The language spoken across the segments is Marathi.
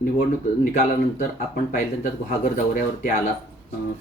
निवडणूक निकालानंतर आपण पाहिलं त्यात गुहागर दौऱ्यावरती आला.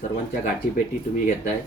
सर्वांच्या गाठीभेटी तुम्ही घेताय.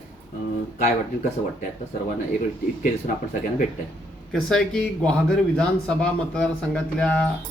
काय वाटतं कसं वाटतंय आता? सर्वांना एक इतके दिसून आपण सगळ्यांना भेटताय. कसं आहे की गुहागर विधानसभा मतदारसंघातल्या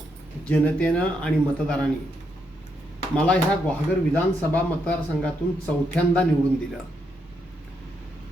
जनतेनं आणि मतदारांनी मला ह्या गुहागर विधानसभा मतदारसंघातून चौथ्यांदा निवडून दिलं.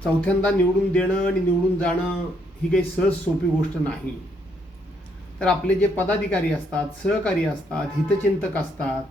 चौथ्यांदा निवडून देणं आणि निवडून जाणं ही काही सहज सोपी गोष्ट नाही. तर आपले जे पदाधिकारी असतात सहकारी असतात हितचिंतक असतात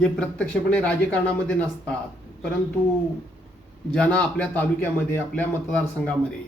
जे प्रत्यक्षपणे राजकारणामध्ये नसतात परंतु ज्यांना आपल्या तालुक्यामध्ये आपल्या मतदारसंघामध्ये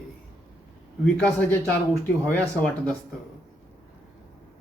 विकासाच्या चार गोष्टी व्हाव्या असं वाटत असतं.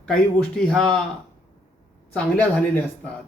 काही गोष्टी ह्या चांगल्या झालेल्या असतात.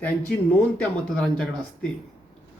त्यांची नोंद त्या मतदारांच्याकडे असते.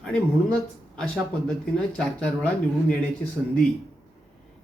आणि म्हणूनच अशा पद्धतीनं चार चार वेळा निवडून येण्याची संधी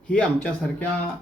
ही आमच्यासारख्या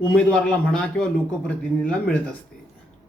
उमेदवाराला म्हणा किंवा लोकप्रतिनिधीला मिळत असते.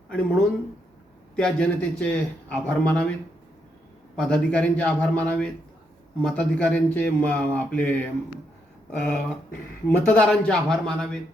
आणि म्हणून त्या जनतेचे आभार मानावेत पदाधिकाऱ्यांचे आभार मानावेत मताधिकाऱ्यांचे म आपले मतदारांचे आभार मानावेत.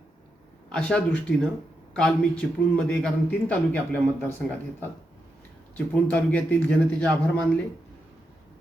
अशा दृष्टीनं काल मी चिपळूणमध्ये कारण तीन तालुके आपल्या मतदारसंघात येतात. चिपळूण तालुक्यातील जनतेचे आभार मानले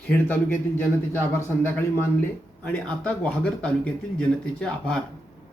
खेड तालुक्यातील जनतेचे आभार संध्याकाळी मानले आणि आता ग्वाहागर तालुक्यातील जनतेचे आभार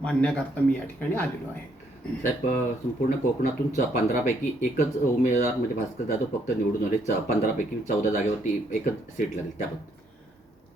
मानण्याकरता मी या ठिकाणी आलेलो आहे. साहेब संपूर्ण कोकणातून पंधरापैकी एकच उमेदवार म्हणजे भास्कर जाधव फक्त निवडून आले. च पंधरापैकी चौदा जागेवरती एकच सीट लागेल त्याबद्दल.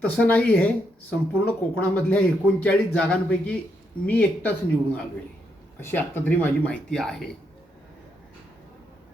तसं नाही आहे. संपूर्ण कोकणामधल्या एकोणचाळीस जागांपैकी मी एकटाच निवडून आलो आहे अशी आत्ता तरी माझी माहिती आहे.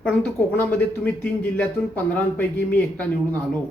परंतु कोकणामध्ये तुम्ही तीन जिल्ह्यातून पंधरांपैकी मी एकटा निवडून आलो.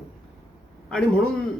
आणि म्हणून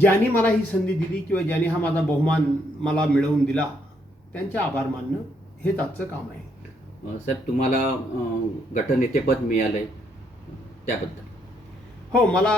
ज्यांनी मला ही संधी दिली किंवा ज्यांनी हा माझा बहुमान मला मिळवून दिला त्यांचे आभार मानणं हेच आजचं काम आहे. साहेब तुम्हाला गटनेतेपद मिळालंय त्याबद्दल. हो मला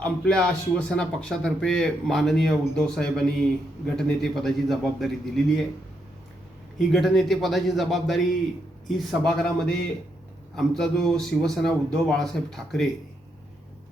आपल्या शिवसेना पक्षातर्फे माननीय उद्धव साहेबांनी गटनेतेपदाची जबाबदारी दिलेली आहे. ही गटनेतेपदाची जबाबदारी ही सभागृहामध्ये आमचा जो शिवसेना उद्धव बाळासाहेब ठाकरे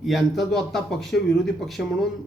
यांचा जो आत्ता पक्ष विरोधी पक्ष म्हणून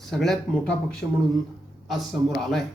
सगळ्यात मोठा पक्ष म्हणून आज समोर आला आहे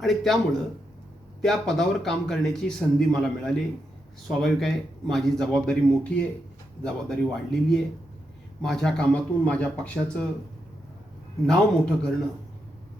आणि त्यामुळं त्या पदावर काम करण्याची संधी मला मिळाली. स्वाभाविक आहे माझी जबाबदारी मोठी आहे जबाबदारी वाढलेली आहे. माझ्या कामातून माझ्या पक्षाचं नाव मोठं करणं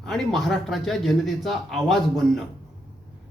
आणि महाराष्ट्राच्या जनतेचा आवाज बनणं.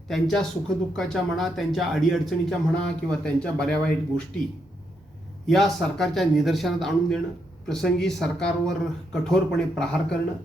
त्यांच्या सुखदुःखाच्या म्हणा त्यांच्या अडीअडचणीच्या म्हणा किंवा त्यांच्या बऱ्या वाईट गोष्टी या सरकारच्या निदर्शनात आणून देणं. प्रसंगी सरकारवर कठोरपणे प्रहार करणं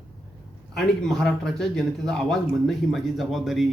आणि महाराष्ट्राच्या जनतेचा आवाज बनणं ही माझी जबाबदारी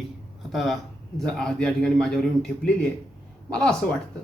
आता ज आज या ठिकाणी माझ्यावर येऊन ठेपलेली आहे. मला असं वाटतं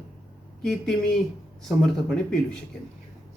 की ती मी समर्थपणे पेलू शकेन.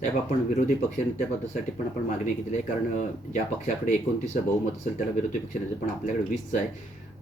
साहेब आपण विरोधी पक्षनेतेपदासाठी पण आपण मागणी केलेली आहे. कारण ज्या पक्षाकडे एकोणतीस बहुमत असेल त्याला विरोधी पक्षनेते पण आपल्याकडे वीसचं आहे.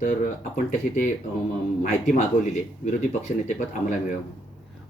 तर आपण तशी ते माहिती मागवलेली आहे. विरोधी पक्षनेतेपद आम्हाला मिळवून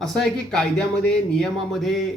असं आहे की कायद्यामध्ये नियमामध्ये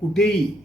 कुठेही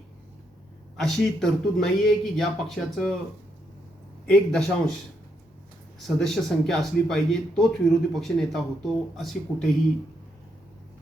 अशी तरतूद नाही आहे की ज्या पक्षाचं एक दशांश सदस्य संख्या असली पाहिजे तोच विरोधी पक्ष नेता होतो अशी कुठेही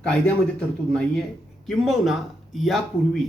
कायद्यामध्ये तरतूद नाही आहे किंबहुना यापूर्वी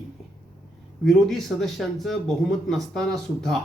विरोधी सदस्यांचं बहुमत नसताना सुद्धा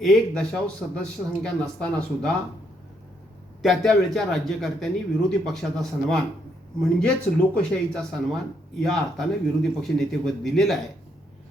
एक दशांश सदस्य संख्या नसताना सुद्धा त्या त्या वेळच्या राज्यकर्त्यांनी विरोधी पक्षाचा सन्मान म्हणजेच लोकशाहीचा सन्मान या अर्थानं विरोधी पक्ष नेतेपद दिलेलं आहे.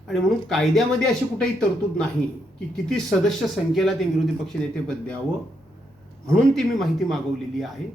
आणि म्हणून कायद्यामध्ये अशी कुठेही तरतूद नाही की किती सदस्य संख्येला ते विरोधी पक्ष नेतेपद द्यावं म्हणून ती मी माहिती मागवलेली आहे.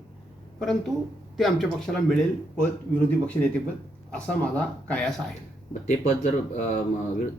परंतु ते आमच्या पक्षाला मिळेल पद विरोधी पक्ष नेतेपद असा माझा कायास आहे. ते पद जर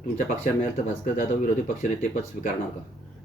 तुमच्या पक्षाला मिळालं तर भास्कर जाधव विरोधी पक्षनेतेपद स्वीकारणार का?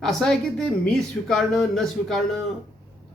असं आहे की ते मी स्वीकारणं न स्वीकारणं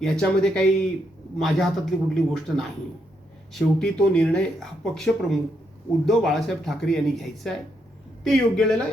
याच्यामध्ये काही माझ्या हातातली कुठली गोष्ट नाही. शेवटी तो निर्णय हा पक्षप्रमुख उद्धव बाळासाहेब ठाकरे यांनी घ्यायचा आहे. ते योग्य वेळेला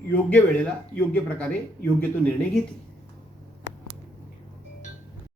योग्य वेळेला योग्य प्रकारे योग्य तो निर्णय घेतील.